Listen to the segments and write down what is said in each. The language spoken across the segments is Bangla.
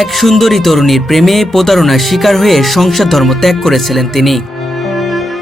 এক সুন্দরী তরুণীর প্রেমে প্রতারণার শিকার হয়ে সংসার ধর্ম ত্যাগ করেছিলেন তিনি।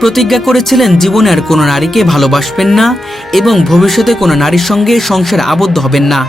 প্রতিজ্ঞা করেছিলেন জীবনে আর কোনো নারীকে ভালোবাসবেন না এবং ভবিষ্যতে কোনো নারীর সঙ্গে সংসার আবদ্ধ হবেন না।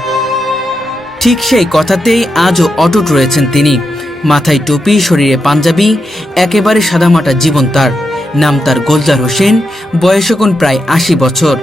ঠিক সেই কথাতেই আজও অটুট রয়েছেন তিনি। মাথায় টুপি, শরীরে পাঞ্জাবি, একেবারে সাদামাটা জীবন তার। নাম তার গোলজার হোসেন, বয়স এখন প্রায় আশি বছর।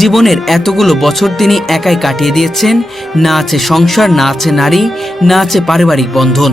জীবনের এতগুলো বছর তিনি একাই কাটিয়ে দিয়েছেন। না আছে সংসার, না আছে নারী, না আছে পারিবারিক বন্ধন।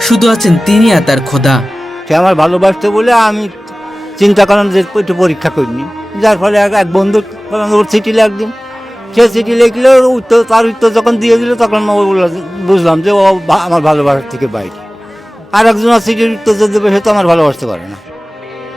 শুধু আছেন তিনি আর তার খোদা। সে আমার ভালোবাসতে বলে আমি চিন্তা করলাম যে একটু পরীক্ষা করিনি। যার ফলে এক বন্ধু ওর চিঠি লাগদিন সে চিঠি লিখলে, উত্তর তার উত্তর যখন দিয়ে দিল, তখন বুঝলাম যে ও আমার ভালোবাসার থেকে বাইরে। আর একজন চিঠির উত্তর যে দেবে, সে তো আমার ভালোবাসতে পারে না।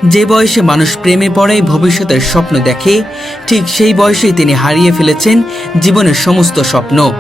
যে বয়সে মানুষ প্রেমে পড়ে, ভবিষ্যতের স্বপ্ন দেখে, ঠিক সেই বয়সেই তিনি হারিয়ে ফেলেছেন জীবনের সমস্ত স্বপ্ন।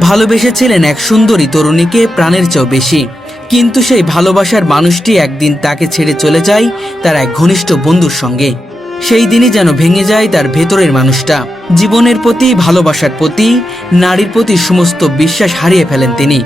ভালোবেসেছিলেন এক সুন্দরী তরুণীকে প্রাণের চেয়েও বেশি। কিন্তু সেই ভালোবাসার মানুষটি একদিন তাকে ছেড়ে চলে যায় তার এক ঘনিষ্ঠ বন্ধুর সঙ্গে। সেই দিনই যেন ভেঙে যায় তার ভেতরের মানুষটা। জীবনের প্রতি, ভালোবাসার প্রতি, নারীর প্রতি সমস্ত বিশ্বাস হারিয়ে ফেলেন তিনি।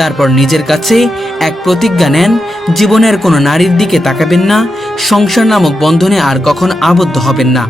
তারপর নিজের কাছে এক প্রতিজ্ঞা নেন, জীবনের কোনো নারীর দিকে তাকাবেন না, সংসার নামক বন্ধনে আর কখন আবদ্ধ হবেন না।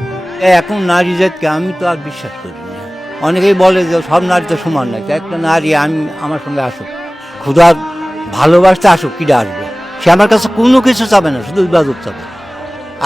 এখন নারী জাতকে আমি তো আর বিশ্বাস করি না। অনেকেই বলে যে সব নারী তো সমান নয় একটা নারী আমি, আমার সঙ্গে আসুক। ক্ষুধার ভালোবাসতে আসুক কিটা আসবে? সে আমার কাছে কোনো কিছু চাবে না, শুধু ইবাদত চাবে।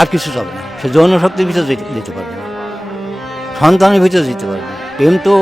আর কিছু চাবে না। সে যৌন শক্তির ভিতরে যেতে পারবে না। সন্তানের ভিতরে যেতে পারবে না। প্রেম তো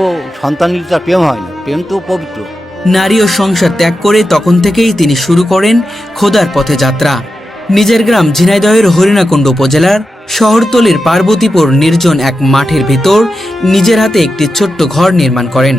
সন্তানের তার প্রেম হয় না। প্রেম তো পবিত্র। নারী ও সংসার ত্যাগ করে তখন থেকেই তিনি শুরু করেন খোদার পথে যাত্রা। নিজের গ্রাম ঝিনাইদহের হরিণাকুণ্ড উপজেলার শহরতলির পার্বতীপুর নির্জন এক মাঠের ভিতর নিজের হাতে একটি ছোট্ট ঘর নির্মাণ করেন।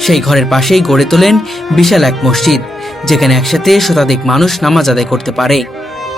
সেই ঘরের পাশেই গড়ে তোলেন বিশাল এক মসজিদ, যেখানে একসাথে শতাধিক মানুষ নামাজ আদায় করতে পারে।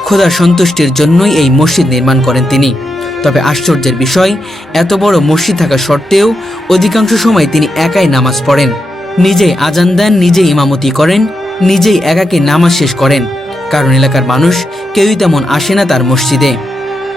খোদার সন্তুষ্টির জন্যই এই মসজিদ নির্মাণ করেন তিনি। তবে আশ্চর্যের বিষয়, এত বড় মসজিদ থাকা সত্ত্বেও অধিকাংশ সময় তিনি একাই নামাজ পড়েন। নিজেই আজান দেন নিজেই ইমামতি করেন নিজেই একাকে নামাজ শেষ করেন। কারণ এলাকার মানুষ কেউই তেমন আসে না তার মসজিদে।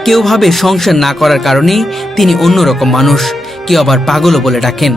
কেউ ভাবে সংসার না করার কারণেই তিনি অন্যরকম মানুষ কেউ আবার পাগলও বলে ডাকেন।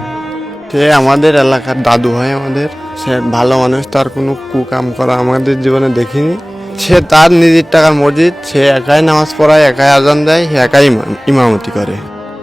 সে আমাদের এলাকার দাদু হয় আমাদের সে ভালো মানুষ তার কোনো কুকাম করা আমাদের জীবনে দেখিনি। সে তার নিজের টাকার মসজিদ সে একাই নামাজ পড়ায় একাই আজান দেয় একাই ইমামতি করে।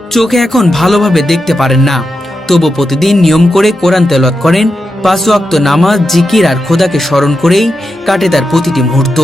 চোখে এখন ভালোভাবে দেখতে পারেন না। তবু প্রতিদিন নিয়ম করে কোরআন তেলত করেন, পাঁচ ওয়াক্ত নামাজ, জিকির আর খোদাকে স্মরণ করেই কাটে তার প্রতিটি মুহূর্ত।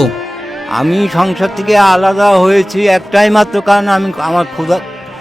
আমি সংসার থেকে আলাদা হয়েছি একটাই মাত্র কারণ আমি আমার খোদা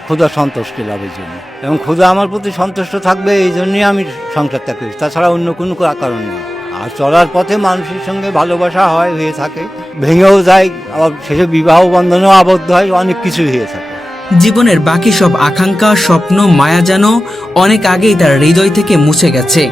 খোদা সন্তুষ্টি লাভের জন্য। এবং খোদা আমার প্রতি সন্তুষ্ট থাকবে, এই জন্যই আমি সংসার ত্যাগ করেছি। তাছাড়া অন্য কোনো কারণ নেই। আর চলার পথে মানুষের সঙ্গে ভালোবাসা হয়, হয়ে থাকে। ভেঙেও যায়, আবার শেষে বিবাহ বন্ধনেও আবদ্ধ হয়, অনেক কিছু হয়ে থাকে। জীবনের বাকি সব আকাঙ্ক্ষা, স্বপ্ন, মায়া যেন অনেক আগেই তার হৃদয় থেকে মুছে গেছে।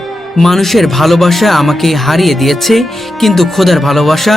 মানুষের ভালোবাসা আমাকে হারিয়ে দিয়েছে, কিন্তু খোদার ভালোবাসা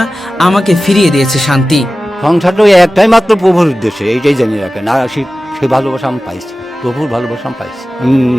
আমাকে ফিরিয়ে দিয়েছে শান্তি। সংসারটা একটাই মাত্র প্রভুর উদ্দেশ্যে, এইটাই জানি রাখেন। আর সেই ভালোবাসা আমি পাইছি, প্রভুর ভালোবাসা আমি পাইছি।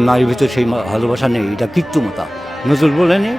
নারীর ভিতরে সেই ভালোবাসা নেই, এটা কৃত্রিমতা নজর বলেনি,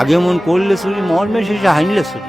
আগে মন করলে চুরি মর্মে শেষে হাইনলে শুনি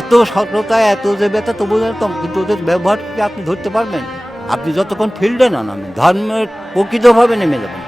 এত সততা, এত যে ব্যথা তবু জানতাম কিন্তু ওদের ব্যবহার কি আপনি ধরতে পারবেন? আপনি যতক্ষণ ফিল্ডে না নামেন ধর্মের প্রকৃতভাবে নেমে যাবেন।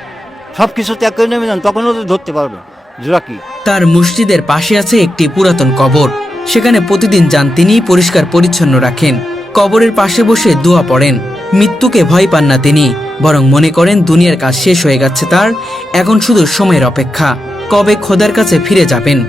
সব কিছু ত্যাগ করে নেমে যান তখন ওদের ধরতে পারবেন। জোড়া কি তার মসজিদের পাশে আছে একটি পুরাতন কবর। সেখানে প্রতিদিন যান তিনি পরিষ্কার পরিচ্ছন্ন রাখেন। কবরের পাশে বসে দোয়া পড়েন। মৃত্যুকে ভয় পান না তিনি বরং মনে করেন দুনিয়ার কাজ শেষ হয়ে গেছে তার এখন শুধু সময়ের অপেক্ষা। কবে খোদার কাছে ফিরে যাবেন?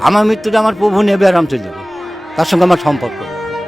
আমার মৃত্যুটা আমার প্রভু নেবে আর আমি চলে যাব। তার সঙ্গে আমার সম্পর্ক।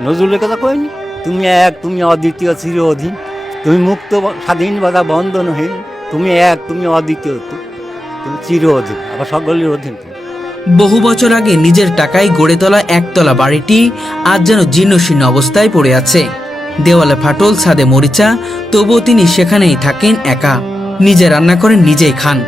নজরুলের কথা কইনি? তুমি এক তুমি অদ্বিতীয় চির অধীন। তুমি মুক্ত স্বাধীন বাধা বন্ধনহীন। তুমি এক তুমি অদ্বিতীয় তুমি চির অধীন। আবার সকলের অধীন তুমি। বহু বছর আগে নিজের টাকায় গড়ে তোলা একতলা বাড়িটি আজ যেন জীর্ণশীর্ণ অবস্থায় পড়ে আছে। দেওয়ালে ফাটল ছাদে মরিচা তবুও তিনি সেখানেই থাকেন একা। নিজে রান্না করেন নিজেই খান।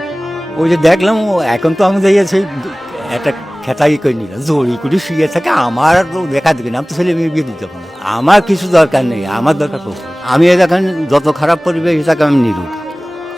ওই যে দেখলাম ও এখন তো আমি সেই একটা খেতাই করে নিলাম জড়ি করে শুয়ে থাকে, আমার আর দেখা না। আমি তো ছেলে মেয়ে বিয়ে দিতে পারব না। আমার কিছু দরকার নেই, আমার দরকার প্রভু আমি দেখেন, যত খারাপ পরিবেশ থাকে আমি নিরোগ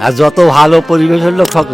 আর যত ভালো পরিবেশ হলো সব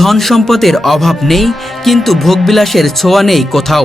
ধন সম্পদের অভাব নেই, কিন্তু ভোগবিলাসের ছোঁয়া নেই কোথাও।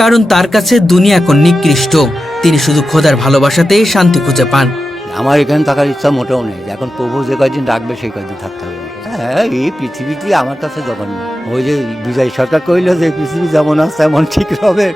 কারণ তার কাছে দুনিয়া এখন নিকৃষ্ট। তিনি শুধু খোদার ভালোবাসাতেই শান্তি খুঁজে পান। আমার এখানে থাকার ইচ্ছা মোটেও নেই। এখন প্রভু যে কয়দিন ডাকবে, সেই কয়দিন থাকতে হবে। হ্যাঁ এই পৃথিবীটি আমার কাছে জঘন্য। ওই যে বিজয় সরকার কইল যে, পৃথিবী যেমন আছে, তেমন ঠিক হবে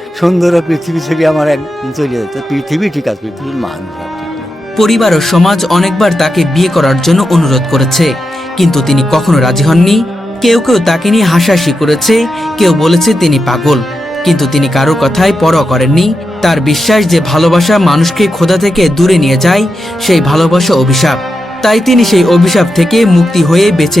সুন্দর পৃথিবী ছেড়ে আমার একদিন চলে যেত পৃথিবী ঠিক আছে, পৃথিবীর মানুষ আর ঠিক না পরিবার ও সমাজ অনেকবার তাকে বিয়ে করার জন্য অনুরোধ করেছে। কিন্তু তিনি কখনো রাজি হননি। কেউ কেউ তাকে নিয়ে হাসাহাসি করেছে। কেউ বলেছে তিনি পাগল। কিন্তু তিনি কারও কথায় পরোয়া করেননি। তার বিশ্বাস যে ভালোবাসা মানুষকে খোদা থেকে দূরে নিয়ে যায়, সেই ভালোবাসা অভিশাপ। তাই তিনি সেই অভিশাপ থেকে মুক্তি হয়ে বেছে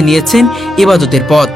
নিয়েছেন ইবাদতের পথ।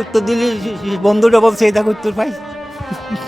উত্তর দিলে, বন্ধুটা বলছে এটা উত্তর পাই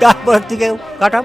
তারপর থেকে কাটাম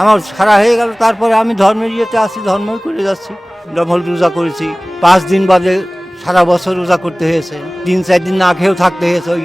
আমার সারা হয়ে গেল, তারপরে আমি ধর্মের ইয়েতে আসি, ধর্মই করে যাচ্ছি। ডবল রোজা করেছি। পাঁচ দিন বাদে সারা বছর রোজা করতে হয়েছে। তিন, চার দিন না খেয়েও থাকতে হয়েছে ওই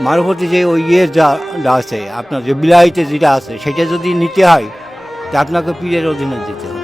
মারুপতি যে ওই ইয়ের যা আছে, আপনার যে বিলাইতে যেটা আছে, সেটা যদি নিতে হয়, তা আপনাকে পীরের অধীনে দিতে হবে।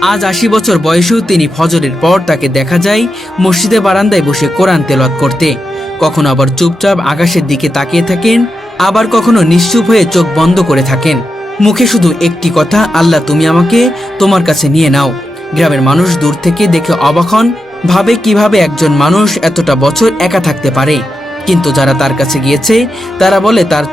আজ আশি বছর বয়সেও তিনি ফজরের পর তাকে দেখা যায় মসজিদে বারান্দায় বসে কোরআন তেলত করতে। কখনো আবার চুপচাপ আকাশের দিকে তাকিয়ে থাকেন, আবার কখনো নিশ্চুপ হয়ে চোখ বন্ধ করে থাকেন। মুখে শুধু একটি কথা, আল্লাহ, তুমি আমাকে তোমার কাছে নিয়ে নাও। গ্রামের মানুষ দূর থেকে দেখে অবাক ভাবে কীভাবে একজন মানুষ এতটা বছর একা থাকতে পারে। কিন্তু যারা তার কাছে গিয়েছে, তারা বলে তার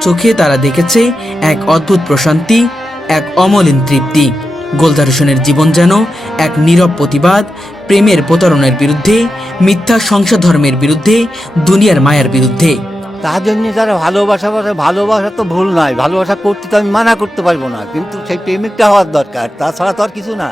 চোখে তারা দেখেছে এক অদ্ভুত প্রশান্তি, এক অমলিন তৃপ্তি। গোলদার হোসেনের জীবন যেন এক নীরব প্রতিবাদ, প্রেমের প্রতারণার বিরুদ্ধে, মিথ্যা সংসার ধর্মের বিরুদ্ধে, দুনিয়ার মায়ার বিরুদ্ধে। তার জন্য যারা ভালোবাসা বলে, ভালোবাসা তো ভুল নয়। ভালোবাসা করতে তো আমি মানা করতে পারব না। কিন্তু সেই প্রেমিকটা হওয়ার দরকার, তাছাড়া তো আর কিছু না।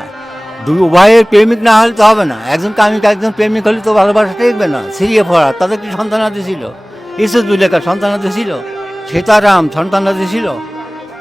দুই উভয়ের প্রেমিক না হলে তো হবে না। একজন কামিক একজন প্রেমিক হলে তো ভালোবাসা টেকবে না সিরিয়ে পড়া। তাদের কি সন্তানাদি ছিল? ইসুদ্দুলেখা সন্তানাদি ছিল সীতারাম সন্তানাদি ছিল।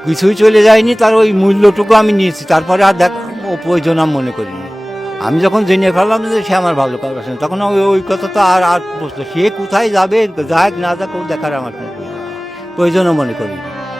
কিছুই চলে যায়নি, তার ওই মূল্যটুকু আমি নিয়েছি, তারপরে আর দেখ, ও প্রয়োজন আমি মনে করিনি। আমি যখন জেনে ফেললাম যে সে আমার ভালো কাজ তখন ওই ওই তো আর আর প্রশ্ন, সে কোথায় যাবে, যাক না যাক, ও দেখার আমার প্রয়োজনও মনে করি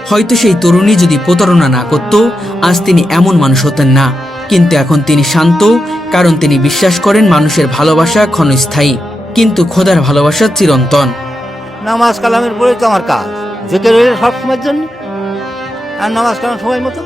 হয়তো সেই তরুণী যদি প্রতারণা না করত, আজ তিনি এমন মানুষ হতেন না। কিন্তু এখন তিনি শান্ত, কারণ তিনি বিশ্বাস করেন মানুষের ভালোবাসা ক্ষণস্থায়ী। কিন্তু খোদার ভালোবাসা চিরন্তন। নামাজ কালামের পরে তো আমার কাজ। যেতে রইলে সব সময়ের জন্য। আর নামাজ কালাম সময় মতো।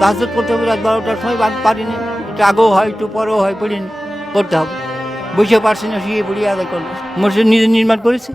তাহাজত করতে হবে রাত বারোটার সময় পারিনি একটু আগেও হয় একটু পরেও হয় পড়িনি করতে হবে। বসে পারছি না শুয়ে পড়ি আদায় করল মসজিদ নিজে নির্মাণ করেছে।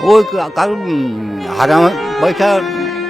ওই কা- কারণ উম, হারাম পয়সা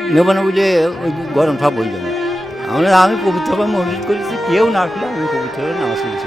নেব না বুঝে ওই গরম সব বই যাবে। আমরা আমি পবিত্রভাবে মসজিদ করেছি। কেউ না আসলে আমি পবিত্রভাবে নামাজ পড়েছি।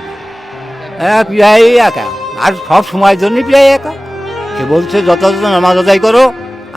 হ্যাঁ প্রায় একা। আর সব সময়ের জন্যই প্রায় একা। সে বলছে, যথাযথ নামাজ আদায় করো,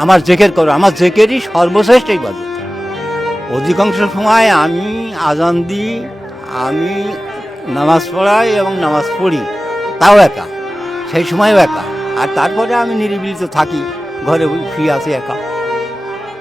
আমার জেকের করো। আমার জেকেরই সর্বশ্রেষ্ঠ ইবাদত। অধিকাংশ সময় আমি আজান দিই, আমি নামাজ পড়াই এবং নামাজ পড়ি। তাও একা, সেই সময়ও একা। আর তারপরে আমি নিরিবিলিত থাকি, ঘরে শুয়ে আছি একা।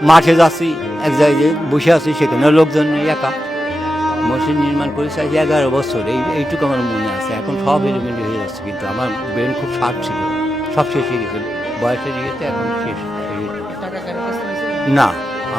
মাঠে যাচ্ছি, এক জায়গায় বসে আছি সেখানে লোকজন নেই, একা। মসজিদ নির্মাণ করেছে আজ এগারো বছর, এই এইটুকু আমার মনে আছে। এখন সব এলিমেন্ট হয়ে যাচ্ছে, কিন্তু আমার ব্রেন খুব শার্প ছিল। সব শেষ হয়ে গেছে। বয়সের ইয়েতে এখন শেষ হয়ে গেছে। না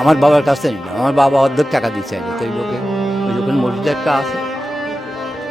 আমার বাবার কাছে নেই। আমার বাবা অর্ধেক টাকা দিচ্ছে আগে তো ওই লোকে ওই লোকের মসজিদ একটা আছে।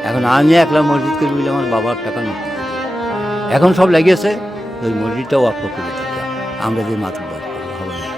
এখন আমি একলা মসজিদ করে বুঝলে আমার বাবার টাকা নেই। এখন সব লেগেছে ওই মসজিদটাও অক্ষ করে দিতে আমরা যে মাত্র হবে না।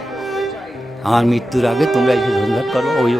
আমার মৃত্যুর আগে তোমরা এসে ঝঞ্ঝাট করো ওই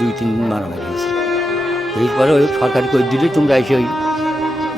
দুই তিন দিন মারা গেছে এরপরে ওই সরকারি করে দিলে তোমরা এসে ওই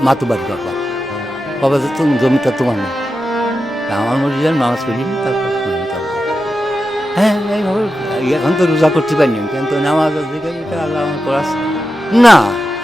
মাতুবাড়ি করবা। বাবা যে তুমি জমিটা তোমার না। আমার মসজিদের নামাজ পড়ি তারপর হ্যাঁ এইভাবে এখন তো রোজা করতে পারিনি কিন্তু নামাজ এটা আল্লাহ আমার করাচ্ছে না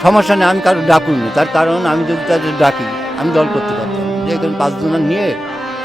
সমস্যা নেই আমি কারও ডাকুনি। তার কারণ আমি যদি তাদের ডাকি আমি দল করতে পারতাম যে এখানে পাঁচজনের নিয়ে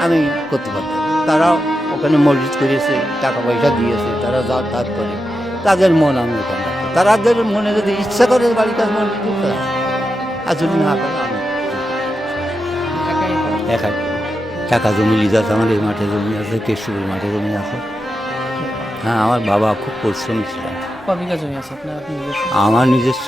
আমি করতে পারতাম। তারাও ওখানে মসজিদ করেছে টাকা পয়সা দিয়েছে তারা যাতায়াত করে তাদের মন আমি ওখানে। তাদের মনে যদি ইচ্ছা করে বাড়ির কাছে মসজিদ আর যদি না করে আমি একাই টাকা জমি লিজ আছে আমার এই মাঠে জমি আছে কেশুরের মাঠে জমি আছে। হ্যাঁ আমার বাবা খুব পরিশ্রমী ছিলেন। নিজস্ব? আমার নিজস্ব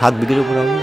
সাত বিঘের উপর হবে।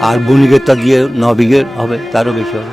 আর বণিকেরটা দিয়ে ন বিঘের হবে তারও বেশি হবে।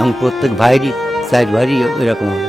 এবং প্রত্যেক ভাইয়েরই চার ভাইয়েরই এরকম হবে।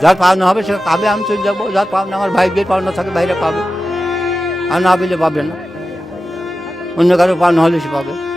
যার পাওনা হবে সে পাবে আমি চলে যাব। যার পাওনা আমার ভাইদের পাওনা থাকে ভাইরা পাবে। আর না পেলে পাবে না। অন্য কারও পাওনা হলে সে পাবে।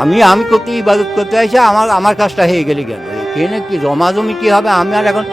আমি আমি করতে ইবাদত করতে আসে, আমার আমার কাজটা হয়ে গেলে গেল এখানে কি জমা জমি কি হবে? আমি আর এখন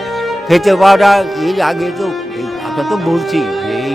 খেতে পাওয়াটা এর আগে তো আপনার তো বলছি, যে এই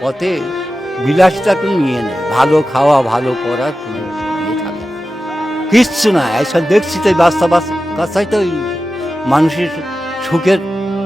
পথে বিলাসিতা কোনো নিয়ে নেই। ভালো খাওয়া, ভালো করা, কোনো ইয়ে থাকে। কিচ্ছু না এইসব দেখছি তো বাচ্চা কাছাই তো মানুষের সুখের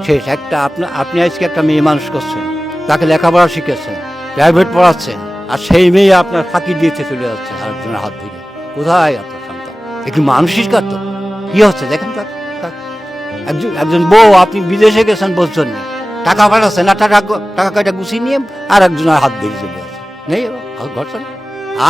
শেষ। একটা আপনি আপনি আজকে একটা মেয়ে মানুষ করছেন, তাকে লেখাপড়া শিখেছেন প্রাইভেট পড়াচ্ছেন, আর সেই মেয়ে আপনার ফাঁকি দিয়েছে চলে যাচ্ছে আরেকজনের হাত ধরে। কোথায় আপনার সন্তান? একটু মানসিক তো। কি হচ্ছে? দেখেন একজন একজন বউ, আপনি বিদেশে গেছেন বলছেন। টাকা পাঠাচ্ছেন না, টাকা টাকা কয়টা গুছিয়ে নিয়ে আর একজনের হাত ধরে চলে যাচ্ছে নেই ঘরছেন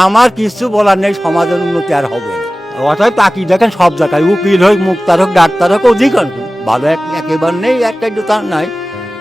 আমার কিছু বলার নেই, সমাজের উন্নতি আর হবে না। অতএব তাকি দেখেন, সব জায়গায় উকিল হোক মুক্তার হোক, ডাক্তার হোক, অধিকাংশ। ভালো এক, একেবারে নেই একটা দুটো নাই।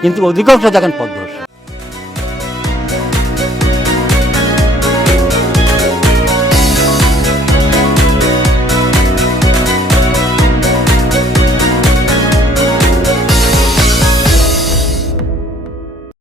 কিন্তু অধিকাংশ দেখেন পদ্ধতি